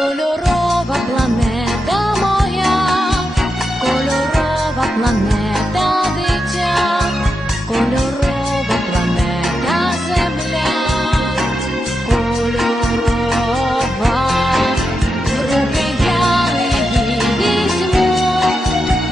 Кольорова планета моя, кольорова планета дитя, кольорова планета земля, кольорова, руки я її візьму,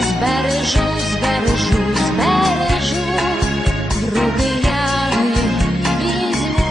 збережу, збережу, збережу, в я візьму,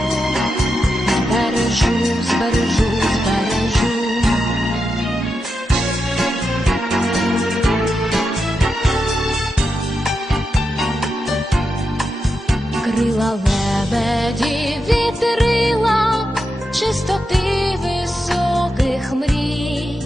збережу, збережу. крила лебеді вітрила, чистоти високих мрій,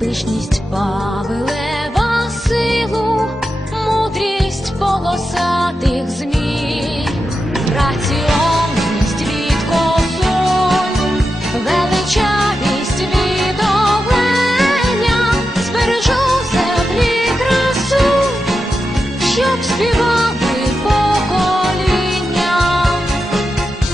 пишність павеле.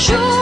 sure.